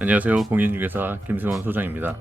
안녕하세요. 공인중개사 김승원 소장입니다.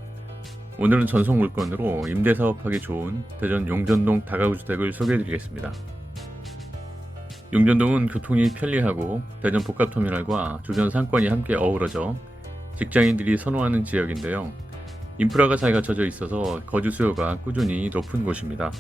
오늘은 전속 물건으로 임대 사업하기 좋은 대전 용전동 다가구 주택을 소개해드리겠습니다. 용전동은 교통이 편리하고 대전 복합터미널과 주변 상권이 함께 어우러져 직장인들이 선호하는 지역인데요. 인프라가 잘 갖춰져 있어서 거주 수요가 꾸준히 높은 곳입니다.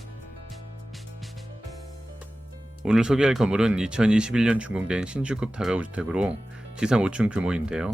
오늘 소개할 건물은 2021년 준공된 신주급 다가구 주택으로 지상 5층 규모인데요.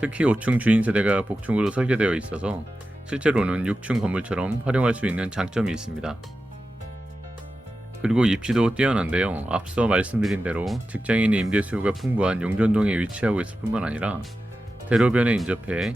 특히 5층 주인 세대가 복층으로 설계되어 있어서 실제로는 6층 건물처럼 활용할 수 있는 장점이 있습니다. 그리고 입지도 뛰어난데요. 앞서 말씀드린 대로 직장인의 임대 수요가 풍부한 용전동에 위치하고 있을 뿐만 아니라 대로변에 인접해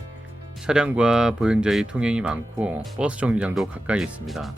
차량과 보행자의 통행이 많고 버스 정류장도 가까이 있습니다.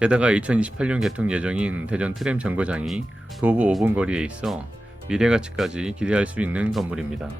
게다가 2028년 개통 예정인 대전 트램 정거장이 도보 5분 거리에 있어 미래 가치까지 기대할 수 있는 건물입니다.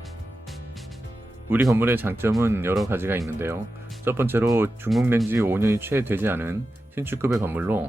우리 건물의 장점은 여러 가지가 있는데요. 첫 번째로 준공된 지 5년이 채 되지 않은 신축급의 건물로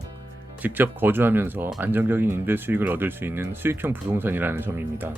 직접 거주하면서 안정적인 임대 수익을 얻을 수 있는 수익형 부동산이라는 점입니다.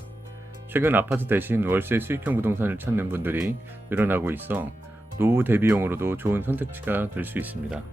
최근 아파트 대신 월세 수익형 부동산을 찾는 분들이 늘어나고 있어 노후 대비용으로도 좋은 선택지가 될 수 있습니다.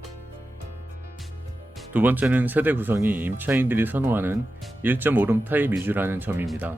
두 번째는 세대 구성이 임차인들이 선호하는 1.5룸 타입 위주라는 점입니다.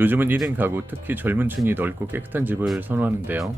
요즘은 1인 가구, 특히 젊은 층이 넓고 깨끗한 집을 선호하는데요.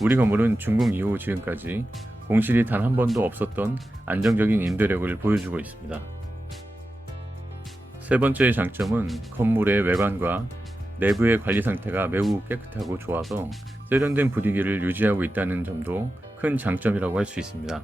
우리 건물은 준공 이후 지금까지 공실이 단 한 번도 없었던 안정적인 임대력을 보여주고 있습니다. 세 번째의 장점은 건물의 외관과 내부의 관리 상태가 매우 깨끗하고 좋아서 세련된 분위기를 유지하고 있다는 점도 큰 장점이라고 할 수 있습니다.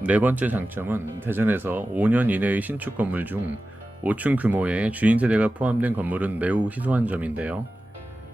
네 번째 장점은 대전에서 5년 이내의 신축 건물 중 5층 규모의 주인 세대가 포함된 건물은 매우 희소한 점인데요.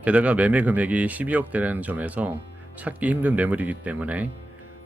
게다가 매매 금액이 12억대라는 점에서 찾기 힘든 매물이기 때문에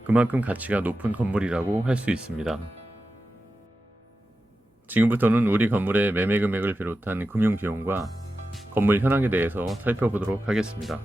그만큼 가치가 높은 건물이라고 할 수 있습니다. 지금부터는 우리 건물의 매매 금액을 비롯한 금융 비용과 건물 현황에 대해서 살펴보도록 하겠습니다.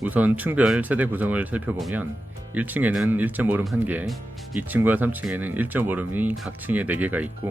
우선 층별 세대 구성을 살펴보면 1층에는 1.5룸 1개, 2층과 3층에는 1.5룸이 각 층에 4개가 있고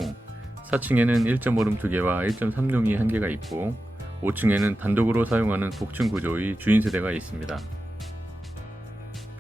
4층에는 1.5룸 2개와 1.3룸이 1개가 있고 5층에는 단독으로 사용하는 복층 구조의 주인 세대가 있습니다.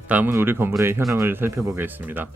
다음은 우리 건물의 현황을 살펴보겠습니다.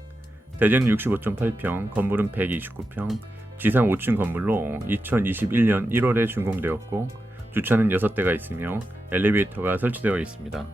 대전은 65.8평, 건물은 129평, 지상 5층 건물로 2021년 1월에 준공되었고 주차는 6대가 있으며 엘리베이터가 설치되어 있습니다.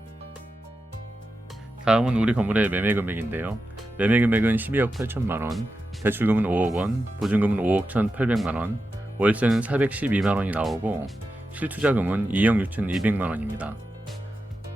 다음은 우리 건물의 매매 금액인데요. 매매 금액은 12억 8천만 원, 대출금은 5억 원, 보증금은 5억 1,800만 원, 월세는 412만 원이 나오고 실투자금은 2억 6,200만 원입니다.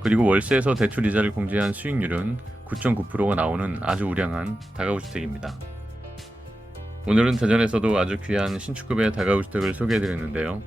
그리고 월세에서 대출 이자를 공제한 수익률은 9.9%가 나오는 아주 우량한 다가구 주택입니다. 오늘은 대전에서도 아주 귀한 신축급의 다가구 주택을 소개해드렸는데요.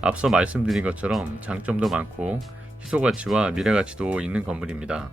앞서 말씀드린 것처럼 장점도 많고 희소 가치와 미래 가치도 있는 건물입니다.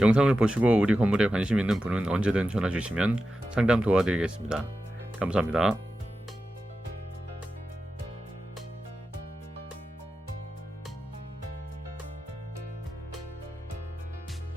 영상을 보시고 우리 건물에 관심 있는 분은 언제든 전화 주시면 상담 도와드리겠습니다. 감사합니다.